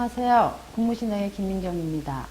안녕하세요. 국무신앙의 김민경입니다.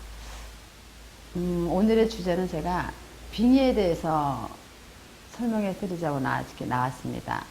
음, 오늘의 주제는 제가 빙의에 대해서 설명해 드리자고 나, 이렇게 나왔습니다.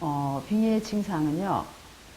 어, 빙의의 증상은요,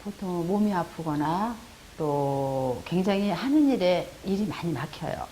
보통 몸이 아프거나 또 굉장히 하는 일에 일이 많이 막혀요.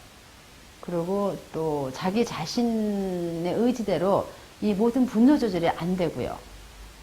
그리고 또 자기 자신의 의지대로 이 모든 분노 조절이 안 되고요.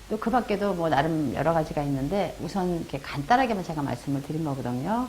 또 그 밖에도 뭐 나름 여러 가지가 있는데 우선 이렇게 간단하게만 제가 말씀을 드린 거거든요.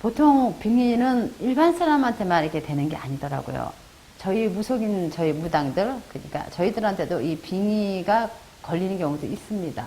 보통 빙의는 일반 사람한테만 이렇게 되는 게 아니더라고요. 저희 무속인 저희 무당들 그러니까 저희들한테도 이 빙의가 걸리는 경우도 있습니다.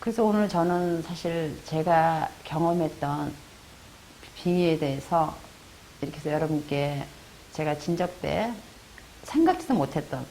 그래서 오늘 저는 사실 제가 경험했던 빙의에 대해서 이렇게 해서 여러분께 제가 진적 때 생각지도 못했던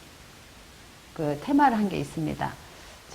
그 테마를 한 게 있습니다.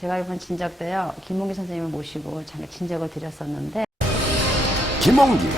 제가 이번 진적 때요, 김홍기 선생님을 모시고 잠깐 진적을 드렸었는데, 김홍기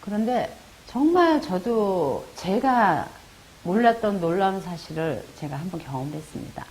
그런데 정말 저도 제가 몰랐던 놀라운 사실을 제가 한번 경험했습니다.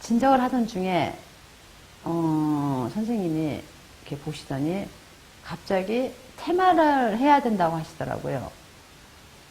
진적을 하던 중에, 어, 선생님이 이렇게 보시더니 갑자기 테마를 해야 된다고 하시더라고요.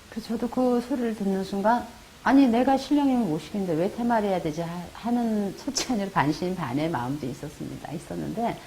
그래서 저도 그 소리를 듣는 순간, 아니, 내가 신령님을 모시는데 왜 테마를 해야 되지? 하- 하는 솔직히 아니라 반신반의 마음도 있었습니다. 있었는데,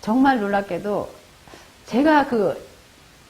정말 놀랍게도 제가 그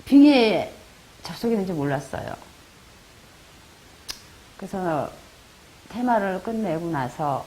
빙의에 접속했는지 몰랐어요. 그래서 테마를 끝내고 나서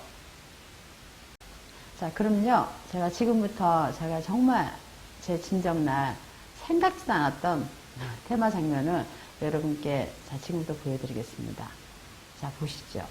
자, 그럼요. 제가 지금부터 제가 정말 제 진정날 생각지도 않았던 테마 장면을 여러분께 자, 지금부터 보여드리겠습니다. 자, 보시죠.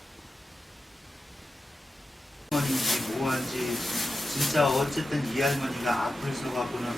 할머니인지 뭐한지 진짜 어쨌든 이 할머니가 앞을 서갖고는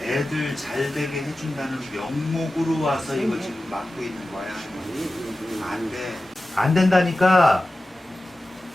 애들 잘 되게 해준다는 명목으로 와서 이거 지금 맡고 있는 거야 할머니 안 돼. 안 된다니까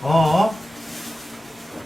어?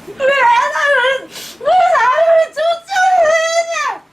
왜 나를 왜 나를 쫓아내냐?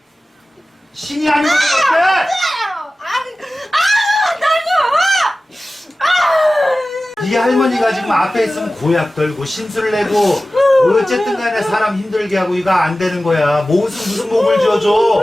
신이 아닌 것 같아 아니 아 이 할머니가 지금 앞에 있으면 고약 들고 심술 내고 어쨌든 간에 사람 힘들게 하고 이거 안 되는 거야 무슨 무슨 목을 지어줘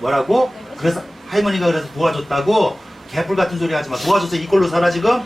뭐라고? 그래서 할머니가 그래서 도와줬다고 개뿔 같은 소리 하지 마 도와줘서 이꼴로 살아 지금?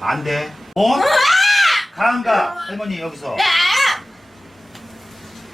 안 돼 어? 가안가 할머니 여기서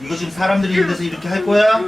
이거 지금 사람들이 있는 데서 이렇게 할 거야?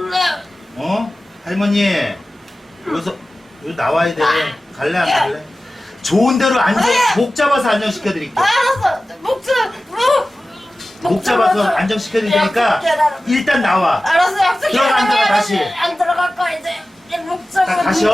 어? 할머니 여기서 여기 나와야 돼 갈래 안 갈래? 좋은 대로 안정 목 잡아서 안정시켜드릴게 알았어. 목줄 목 목 잡아서 안정시켜드릴 테니까 일단 나와. 알았어 약속해 들어가, 안 들어가, 다시. 안 들어갈 거야 이제 목딱 다시요?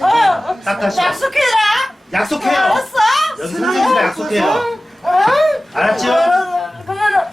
어 딱 다시요. 약속해라. 약속해요. 알았어. 여기 선생님과 약속해요. 어? 알았죠? 알았어 그러면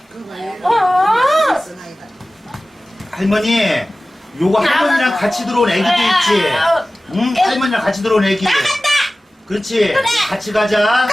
어 할머니 요거 할머니랑 같이 들어온 애기도 있지? 응? 할머니랑 같이 들어온 애기 그렇지. 같이 가자.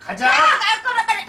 가자. 갈 거라 빨리.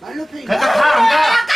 말로 표현. 가자 가안 가?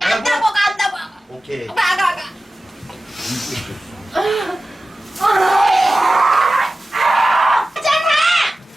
간다고 간다고. 오케이. 나가 가.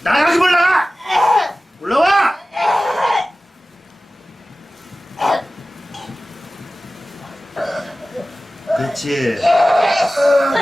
나가기 올라가 올라와! 그렇지.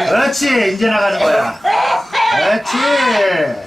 그렇지. 이제 나가는 거야 그렇지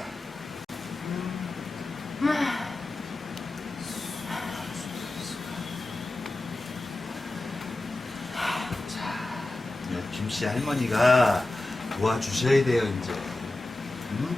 자, 김씨 할머니가 도와주셔야 돼요 이제 응?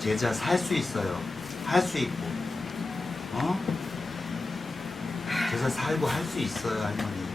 제자 살 수 있어요. 할 수 있고. 어? 제자 살고 할 수 있어요, 할머니.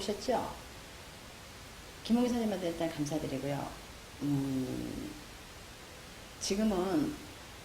보셨죠? 김홍기 선생님한테 일단 감사드리고요. 음, 지금은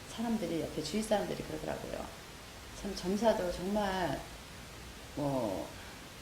사람들이 옆에 주위 사람들이 그러더라고요. 참 점사도 정말 뭐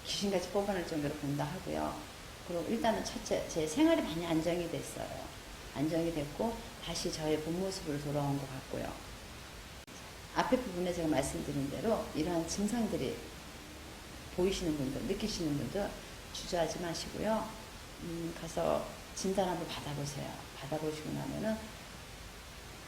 귀신같이 뽑아낼 정도로 본다 하고요. 그리고 일단은 첫째 제 생활이 많이 안정이 됐어요. 안정이 됐고 다시 저의 본 모습으로 돌아온 것 같고요. 앞에 부분에 제가 말씀드린 대로 이러한 증상들이 보이시는 분들, 느끼시는 분들 주저하지 마시고요. 음, 가서 진단 한번 받아보세요. 받아보시고 나면은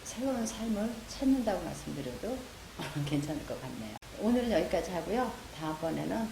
새로운 삶을 찾는다고 말씀드려도 괜찮을 것 같네요. 오늘은 여기까지 하고요. 다음번에는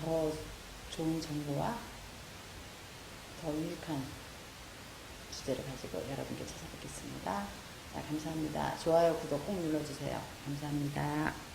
더 좋은 정보와 더 유익한 주제를 가지고 여러분께 찾아뵙겠습니다. 자, 감사합니다. 좋아요, 구독 꼭 눌러주세요. 감사합니다.